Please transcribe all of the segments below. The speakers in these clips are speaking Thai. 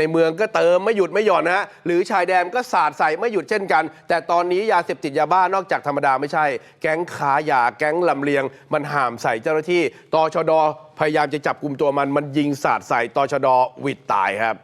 ในเมืองก็เติมไม่หยุดไม่หย่อนนะฮะหรือชายแดนก็สาดใส่ไม่หยุดเช่นกัน แต่ตอนนี้ยาเสพติดยาบ้านอกจากธรรมดาไม่ใช่ แก๊งค้ายาแก๊งลำเลียง มันห่ามใส่เจ้าหน้าที่ตชดพยายามจะจับกลุ่มตัวมันมันยิงสาดใส่ตชดวิดตายครับ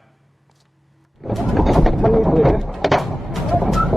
มันมัน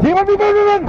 ยิงมันยิงมัน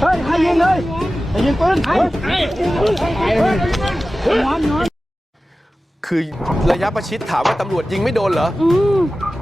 เฮ้ยใครยิงเลยใครยิงปืนให้นอนนอนคือระยะประชิดถามว่าตำรวจยิงไม่โดนเหรอ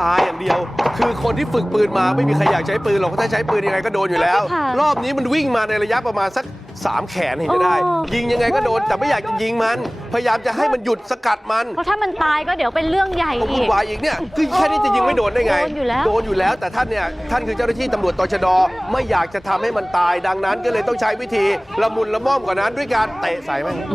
ตายอย่างเดียว คือคนที่ฝึกปืนมาไม่มีใครอยากใช้ปืนหรอกเพราะถ้าใช้ปืนยังไงก็โดนอยู่แล้ว ค่ะรอบนี้มันวิ่งมาในระยะประมาณสักสามแขนเห็นจะได้ อ๋อ ยิงยังไงก็โดนแต่ไม่อยากจะยิงมัน พยายามจะให้มันหยุดสกัดมันเพราะถ้ามันตายก็เดี๋ยวเป็นเรื่องใหญ่ก็อีวุ่นก วายอีกเนี่ยคือแค่นี้จะยิงไม่โดนได้ไง โดนอยู่แล้ว โดนอยู่แล้วแต่ท่านเนี่ยท่านคือเจ้าหน้าที่ตำรวจตชดไม่อยากจะทำให้มันตายดังนั้น ก็เลยต้องใช้วิธีละมุนละม่อมกว่านั้น ด้วยการเตะใส่ไหม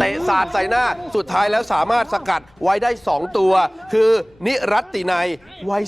เตะสาดใส่หน้าสุดท้ายแล้วสามารถสกัดไว้ได้2ตัว คือนิรัตตินัยวัย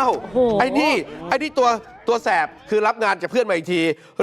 19 ไอ้นี่ไอ้นี่ตัวตัวแสบคือรับงานจากเพื่อนมาอีกที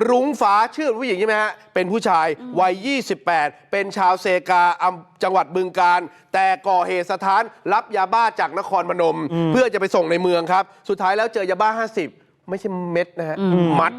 รุ้งฟ้าชื่อผู้หญิงใช่ไหมฮะ เป็นผู้ชายวัย 28 เป็นชาวเซกาอำจังหวัดบึงการ แต่ก่อเหตุสถานรับยาบ้าจากนครพนม เพื่อจะไปส่งในเมืองครับ สุดท้ายแล้วเจอยาบ้า 50 ไม่ใช่เม็ดนะฮะมัด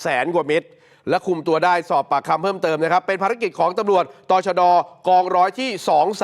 แสนกว่าเม็ด และคุมตัวได้สอบปากคำเพิ่มเติมนะครับ เป็นภารกิจของตำรวจตชดกองร้อยที่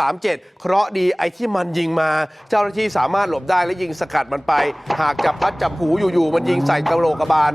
237 เคราะห์ดีไอ้ที่มันยิงมา เจ้าหน้าที่สามารถหลบได้และยิงสกัดมันไป หากจับพลัดจับผูอยู่ๆมันยิงใส่กระโหลกกระบาล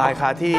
ตายคาที่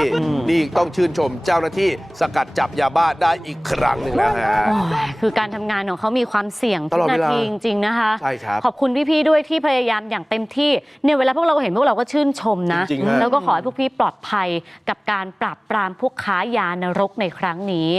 นี่ต้องชื่นชมเจ้าหน้าที่สกัดจับยาบ้าได้อีกครั้งหนึ่งนะฮะโอ้ยคือการทำงานของเขามีความเสี่ยงตทุลกอดนาเวลาทีจริงๆนะคะใช่ครับขอบคุณพี่ๆด้วยที่พยายามอย่างเต็มที่เนี่ยเวลาพวกเราเห็นพวกเราก็ชื่นชมนะจริงๆฮะแล้วก็ขอให้พวกพี่ปลอดภัยกับการปราบปรามพวกค้ายานรกในครั้งนี้